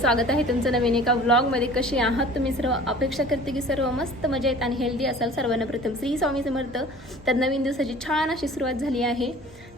स्वागत आहे तुमचं नवीन एका व्लॉगमध्ये कसे आहात तुम्ही सर्व? अपेक्षा करते की सर्व मस्त मजेत आणि हेल्दी असाल सर्वांना. प्रथम श्री स्वामी समर्थ. तर नवीन दिवसाची छान अशी सुरुवात झाली आहे.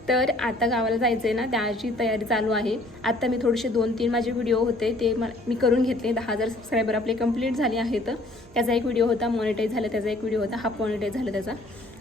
तर आता गावाला जायचं आहे ना त्याची तयारी चालू आहे. आता मी थोडेसे दोन तीन माझे व्हिडिओ होते ते मी करून घेतले. दहा हजार सबस्क्रायबर आपले कंप्लीट झाले आहेत. त्याचा एक व्हिडिओ होता मॉनिटाईज झाला त्याचा एक व्हिडिओ होता हाफ मॉनिटाईज झाला त्याचा.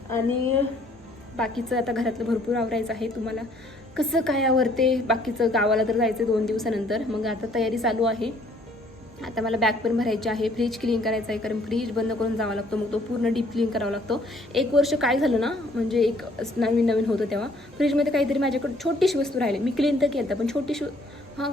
आणि बाकीचं आता घरातलं भरपूर आवरायचं आहे तुम्हाला. कसं काय आवरते? बाकीचं गावाला तर जायचं दोन दिवसानंतर. मग आता तयारी चालू आहे. आता मला बॅग पण भरायची आहे. फ्रीज क्लीन करायचं आहे कारण फ्रीज बंद करून जावा लागतो. मग तो पूर्ण डीप क्लीन करावा लागतो. एक वर्ष काय झालं ना म्हणजे एक नवीन नवीन होतं तेव्हा. फ्रीजमध्ये काहीतरी माझ्याकडे छोटीशी वस्तू राहिली. मी क्लीन तर केलं पण छोटीशी हां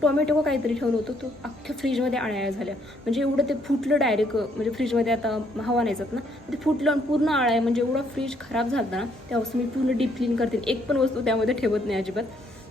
टोमॅटो का काहीतरी ठेवलं होतं तो अख्ख्या फ्रीजमध्ये आळ्या झाल्या. म्हणजे एवढं ते फुटलं डायरेक्ट म्हणजे फ्रीजमध्ये आता हवा नाही जात ना. ते फुटलं आणि पूर्ण आळ्या म्हणजे एवढा फ्रीज खराब झाला ना तेव्हापासून मी पूर्ण डीप क्लीन करते. एक पण वस्तू त्यामध्ये ठेवत नाही अजिबात.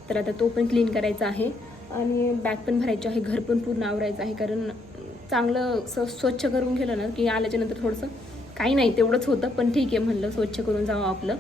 तर आता तो पण क्लीन करायचा आहे. आणि बॅग पण भरायची आहे घर पण पूर्ण आवरायचं आहे. कारण चांगलं स स्वच्छ करून गेलं ना की आल्याच्यानंतर थोडंसं काही नाही तेवढंच होतं. पण ठीक आहे म्हणलं स्वच्छ करून जावं आपलं.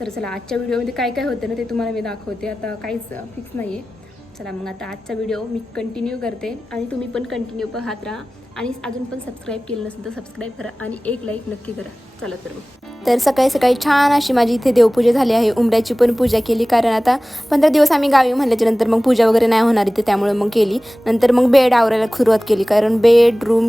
तर चला आजच्या व्हिडिओमध्ये काय काय होतं ना ते तुम्हाला मी दाखवते. आता काहीच फिक्स नाही आहे चला मग आता आजचा व्हिडिओ मी कंटिन्यू करते. आणि तुम्ही पण कंटिन्यू पाहत राहा. आणि अजून पण सबस्क्राईब केलं नसेल तर सबस्क्राईब करा आणि एक लाईक नक्की करा. चला तर मग. तर सकाळी सकाळी छान अशी माझी इथे देवपूजा झाली आहे. उमऱ्याची पण पूजा केली कारण आता पंधरा दिवस आम्ही गावी म्हणल्याच्या नंतर मग पूजा वगैरे नाही होणार इथे त्यामुळे मग केली. नंतर मग बेड आवरायला सुरुवात केली. कारण बेड रूम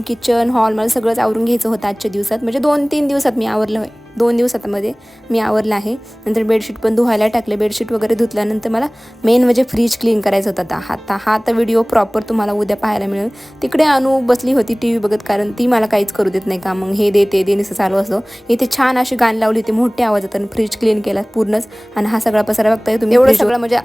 किचन हॉल मला सगळंच आवरून घ्यायचं होतं आजच्या दिवसात. म्हणजे दोन तीन दिवसात मी आवरलं होय. दोन दिवसामध्ये मी आवरलं आहे. नंतर बेडशीट पण धुवायला टाकले. बेडशीट वगैरे धुतल्यानंतर मला मेन म्हणजे फ्रीज क्लीन करायचं होतं आता. हा हा आता व्हिडिओ प्रॉपर तुम्हाला उद्या पाहायला मिळेल. तिकडे अनु बसली होती टी व्ही बघत कारण ती मला काहीच करू देत नाही का? मग हे दे ते दे असं चालू असतो. इथे छान अशी गाणी लावली होती. मोठ्या आवाजात आणि फ्रीज क्लीन केला पूर्णच. आणि हा सगळा पसारा बघताय तुम्ही एवढं सगळं म्हणजे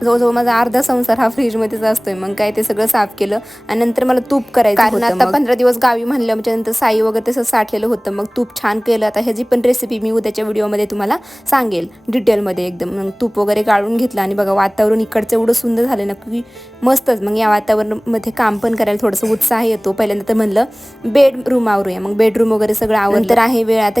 जवळजवळ माझा अर्धा संसार हा फ्रीजमध्येच असतोय. मग काय ते सगळं साफ केलं. आणि नंतर मला तूप करायचं कारण आता पंधरा दिवस गावी म्हणलं म्हणजे नंतर साई वगैरे तसं साठलेलं होतं. मग तूप छान केलं. आता ह्याची पण रेसिपी मी उद्याच्या व्हिडिओमध्ये तुम्हाला सांगेल. डिटेलमध्ये एकदम. मग तूप वगैरे काढून घेतलं आणि बघा वातावरण इकडचं एवढं सुंदर झालं ना की मस्तच. मग या वातावरणामध्ये काम पण करायला थोडंसं उत्साह येतो. पहिल्यांदा तर म्हणलं बेडरूम आवरूया. मग बेडरूम वगैरे सगळं आवरून तर आहे वेळ. आता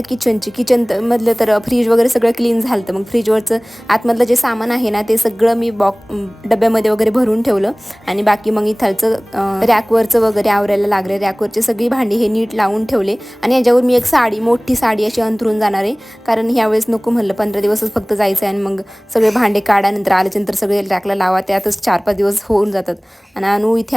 किचनची किचन मधलं तर फ्रीज वगैरे सगळं क्लीन झालं मग फ्रीजवरचं आतमधलं जे सामान आहे ना ते सगळं मी बॉक डब्यामध्ये वगैरे भरून ठेवलं. आणि बाकी मग इथलचं रॅकवरचं वगैरे आवरायला लागले. रॅकवरचे सगळी भांडी हे नीट लावून ठेवले. आणि याच्यावर मी एक साडी मोठी साडी अशी अंतरून जाणार आहे. कारण ह्यावेळेस नको म्हणलं पंधरा दिवसच फक्त जायचं आहे आणि मग सगळे भांडे काढा नंतर आल्याच्यानंतर सगळे रॅकला लावा त्यातच चार पाच दिवस होऊन जातात. आणि अनु इथे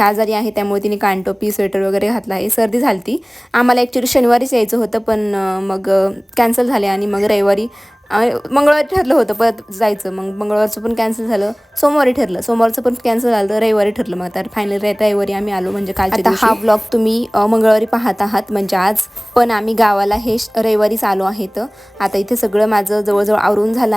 आजारी आहे त्यामुळे तिने कानटोपी स्वेटर वगैरे घातला आहे सर्दी झाली ती आम्हाला ॲक्च्युली शनिवारीच यायचं होतं पण मग कॅन्सल झाले आणि मग रविवारी मंगळवारी ठरलं होतं परत जायचं. मग मंगळवारचं पण कॅन्सल झालं. सोमवारी ठरलं. सोमवारचं पण कॅन्सल झालं रविवारी ठरलं. मग तर फायनल रविवारी आम्ही आलो म्हणजे कालच्या हा ब्लॉग तुम्ही मंगळवारी पाहत आहात म्हणजे आज पण आम्ही गावाला हे रविवारीच आलो आहेत. आता इथे सगळं माझं जवळजवळ आवरून झालं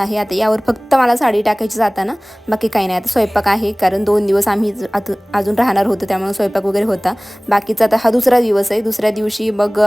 आहे. आता यावर फक्त मला साडी टाकायची जाताना बाकी काही नाही. आता स्वयंपाक आहे कारण दोन दिवस आम्ही अजून राहणार होतो त्यामुळे स्वयंपाक वगैरे होता. बाकीचा आता हा दुसरा दिवस आहे. दुसऱ्या दिवशी मग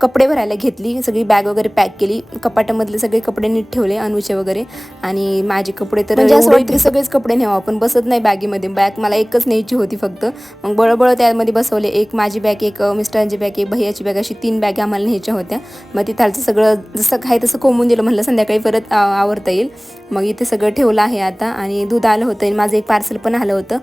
कपडे भरायला घेतली सगळी बॅग वगैरे पॅक केली. कपाटामधले सगळे कपडे नीट ठेवले अनुचे वगैरे. आणि माझे कपडे तर म्हणजे वाटतं सगळेच कपडे न्यावं. आपण बसत नाही बॅगेमध्ये. बॅग मला एकच न्यायची होती फक्त. मग बळबळ त्यामध्ये बसवले. एक माझी बॅग एक मिस्टरांची बॅग एक भैयाची बॅग अशी तीन बॅग आम्हाला न्यायच्या होत्या. मग तिथालचं सगळं जसं काय तसं कोंबून दिलं म्हणलं संध्याकाळी परत आवरता येईल. मग इथे सगळं ठेवलं आहे आता. आणि दूध आलं होतं. आणि माझं एक पार्सल पण आलं होतं.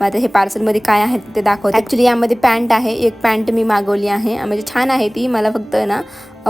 मग आता हे पार्सलमध्ये काय आहे ते दाखवतं. ॲक्च्युली यामध्ये पॅन्ट आहे. एक पॅन्ट मी मागवली आहे. म्हणजे छान आहे ती. मला फक्त ना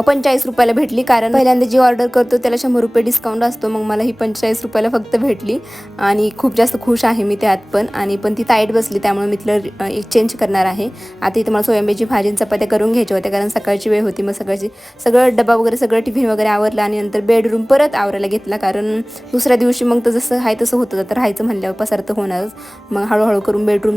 पंचेचाळीस रुपयाला भेटली. कारण पहिल्यांदा जी ऑर्डर करतो त्याला शंभर रुपये डिस्काउंट असतो. मग मला ही पंचेचाळीस रुपयाला फक्त भेटली. आणि खूप जास्त खुश आहे मी त्यात पण. आणि पण ती ताईट बसली त्यामुळे मी तिला एक्सचेंज करणार आहे. आता इथं मला सोयाबीनची भाजी चपात्या करून घ्यायच्या होत्या. कारण सकाळची वेळ होती. मग सकाळची सगळं डबा वगैरे सगळं टिफिन वगैरे आवरला आणि नंतर बेडरूम परत आवरायला घेतला. कारण दुसऱ्या दिवशी मग तर जसं आहे तसं होतं. तर राहायचं म्हणल्यावर पसार तर होणारच. मग हळूहळू करून बेडरूम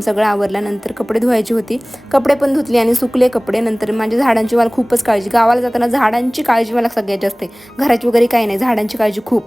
सगळं आवरला. नंतर कपडे धुवायची होती. कपडे पण धुतले आणि सुकले कपडे. नंतर माझ्या झाडांची मला खूपच काळजी. गावाला जाताना झाडांची काळजी मला सगळ्यात जास्त आहे. घराची वगैरे काही नाही झाडांची काळजी खूप.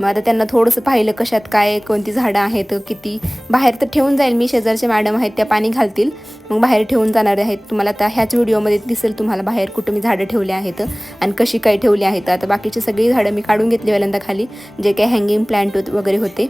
मग आता त्यांना थोडंसं पाहिलं कशात काय कोणती झाडं आहेत किती. बाहेर तर ठेवून जाईल मी शेजारचे मॅडम आहेत त्या पाणी घालतील. मग बाहेर ठेवून जाणार आहेत. तुम्हाला आता ह्याच व्हिडिओमध्ये दिसेल तुम्हाला बाहेर कुठं मी झाडं ठेवले आहेत आणि कशी काय ठेवली आहेत. आता बाकीची सगळी झाडं मी काढून घेतली पहिल्यांदा खाली जे काही हँगिंग प्लांट वगैरे होते.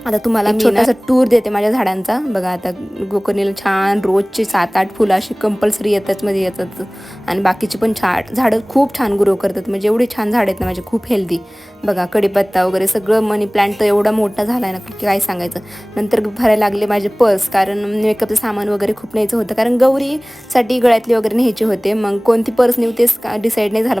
आता तुम्हाला मी छोटासा टूर देते माझ्या झाडांचा. बघा आता गोकर्णीला छान रोजचे सात आठ फुलं अशी कंपल्सरी येतात मध्ये येतात. आणि बाकीची पण छान झाडं खूप छान ग्रो करतात. म्हणजे एवढी छान झाड आहेत ना माझे खूप हेल्दी बघा कडीपत्ता वगैरे सगळं मनी प्लांट तर एवढा मोठा झाला आहे ना की काय सांगायचं? नंतर भरायला लागले माझे पर्स कारण मेकअपचं सामान वगैरे खूप न्यायचं होतं. कारण गौरीसाठी गळ्यातली वगैरे न्यायची होते. मग कोणती पर्स नेऊ तेच डिसाईड नाही झालं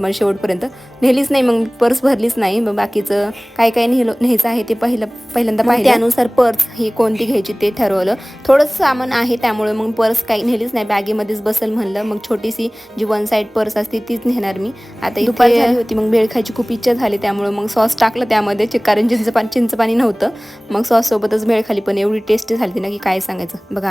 माझ्या शेवटपर्यंत. नेलीच नाही मग पर्स भरलीच नाही. मग बाकीचं काय काय नेलं न्यायचं आहे ते पहिलं पहिल्यांदा पाहिलं. त्यानुसार पर्स ही कोणती घ्यायची ते ठरवलं. थोडंसं सामान आहे त्यामुळे मग पर्स काही नेलीच नाही. बॅगेमध्येच बसल म्हणलं. मग छोटीशी जी वन साईड पर्स असते तीच नेणार मी. आता दुपार झाली होती मग भेळ खायची खूप इच्छा झाली. त्यामुळे मग सॉस टाकलं त्यामध्ये. कारण चिंच पाणी चिंच पाणी नव्हतं. मग सॉस सोबतच भेळ खाली. पण एवढी टेस्टी झाली ना की काय सांगायचं. बघा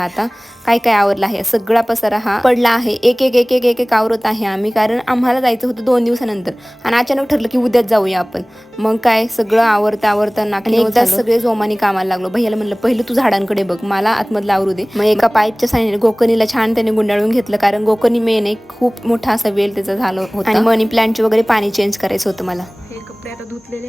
आता काय काय आवरलं आहे. सगळा पसारा हा पडला आहे. एक एक एक एक एक एक आवरत आहे आम्ही. कारण आम्हाला जायचं होतं दोन दिवसानंतर. आणि अचानक ठरलं की उद्याच जाऊया आपण. मग काय? सगळं आवरता आवरता नाकी एकदा सगळे जोमाने कामाला लागलो. भैयाला म्हणलं पहिलं तू झाडांकडे बघ मला आतमधलं आवरू दे. मग एका पाईपच्या साईने गोकर्णीला छान त्याने गुंडाळून घेतलं कारण गोकर्णी मेन एक खूप मोठा असा वेल त्याचा झालं होता. आणि मनी प्लांटचे वगैरे पाणी चेंज करायचं होतं मला. हे कपडे आता धुतलेले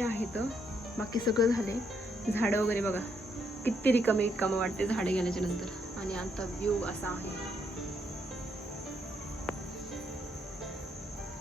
आहेत. बाकी सगळं झाले. झाडं वगैरे बघा. किती रिकामे रिकामं वाटते झाडे गेल्याच्यानंतर. आणि आता व्ह्यू असा आहे.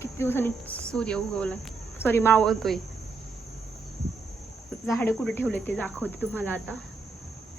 किती दिवसांनी सूर्य उगवला सॉरी मावळतोय. झाडं कुठे ठेवले ते दाखवते तुम्हाला आता.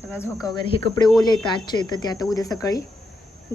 सगळा झोका वगैरे. हे कपडे ओले आहेत आजचे तर ते आता उद्या सकाळी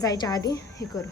जायच्या आधी हे करू.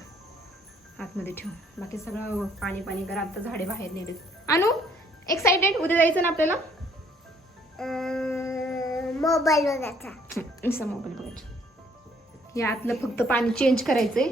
आतमध्ये ठेवू. बाकी सगळं पाणी पाणी करा. आता झाडे बाहेर नेलेत. आणू एक्साइटेड उद्या जायचं ना आपल्याला? मोबाईल बघायचा मोबाईल बघायचा हे आतलं फक्त पाणी चेंज करायचंय.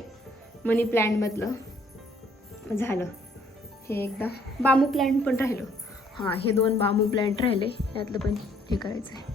मनी प्लॅन्टमधलं झालं. हे एकदा बांबू प्लॅन्ट पण राहिलं. हां हे दोन बांबू प्लॅन्ट राहिले. यातलं पण हे करायचं आहे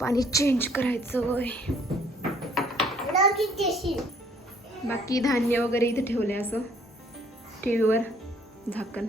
पाणी चेंज करायचं होय. बाकी धान्य वगैरे इथे ठेवले असं. टी व्हीवर झाकण.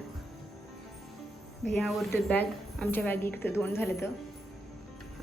भैया आवडते बॅग आमच्या बॅग इथे दोन झाले तर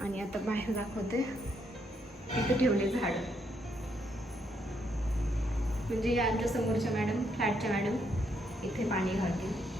आणि आता बाहेर दाखवते इथे ठेवले झाड. म्हणजे या आमच्या समोरच्या मॅडम फ्लॅटच्या मॅडम इथे पाणी घालतील.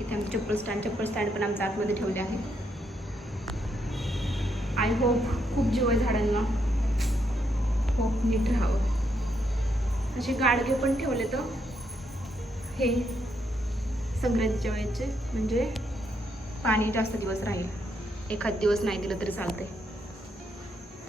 इथे आम्ही चप्पल स्टँड चप्पल स्टँड पण आमच्या आतमध्ये ठेवले आहे आय होप खूप जीव आहे झाडांना. होप नीट राहावं. असे गाडगे पण ठेवले तर हे संक्रांतीच्या वेळेचे म्हणजे पाणी जास्त दिवस राहील. एखाद दिवस नाही दिलं तरी चालते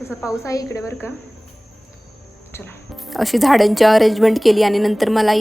तसा पाऊस आहे इकडे बरं का. अशी झाडांची अरेंजमेंट केली आणि नंतर मला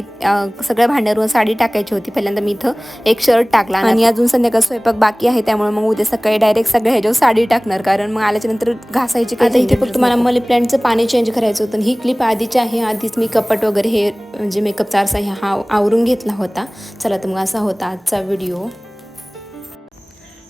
सगळ्या भांड्यावरून साडी टाकायची होती. पहिल्यांदा मी इथं एक शर्ट टाकला आणि अजून संध्याकाळ स्वयंपाक बाकी आहे त्यामुळे मग उद्या सकाळी डायरेक्ट सगळ्या ह्याच्यावर साडी टाकणार. कारण मग आल्याच्यानंतर घासायची आता इथे फक्त मला मनी प्लॅन्टचं पाणी चेंज करायचं होतं ही क्लिप आधीची आहे. आधीच मी कपट वगैरे हे म्हणजे मेकअपचा आरसा हे हा आवरून घेतला होता. चला तर मग असा होता आजचा व्हिडिओ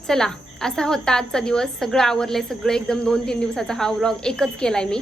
चला असा होता आजचा दिवस. सगळं आवरलंय सगळं एकदम दोन तीन दिवसाचा हा व्लॉग एकच केलाय मी.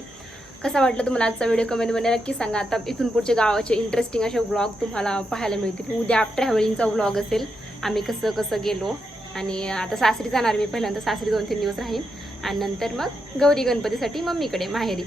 कसा वाटलं तुम्हाला आजचा व्हिडिओ कमेंटमध्ये नक्की सांगा. आता इथून पुढचे गावाचे इंटरेस्टिंग असे व्लॉग तुम्हाला पाहायला मिळतील. उद्या ट्रॅव्हलिंगचा व्लॉग असेल. आम्ही कसं कसं गेलो. आणि आता सासरी जाणार मी. पहिल्यांदा सासरी दोन तीन दिवस राहीन. आणि नंतर मग गौरी गणपतीसाठी मम्मीकडे माहेरी.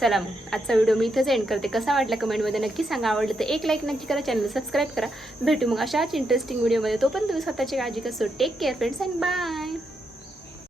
चला मग. आजचा व्हिडिओ मी इथंच एंड करते. कसा वाटला कमेंटमध्ये नक्की सांगा. आवडलं तर एक लाईक नक्की करा. चॅनल सबस्क्राईब करा. भेटू मग अशाच इंटरेस्टिंग व्हिडिओमध्ये तो पण तुम्ही स्वतःची काळजी कसो take care friends and bye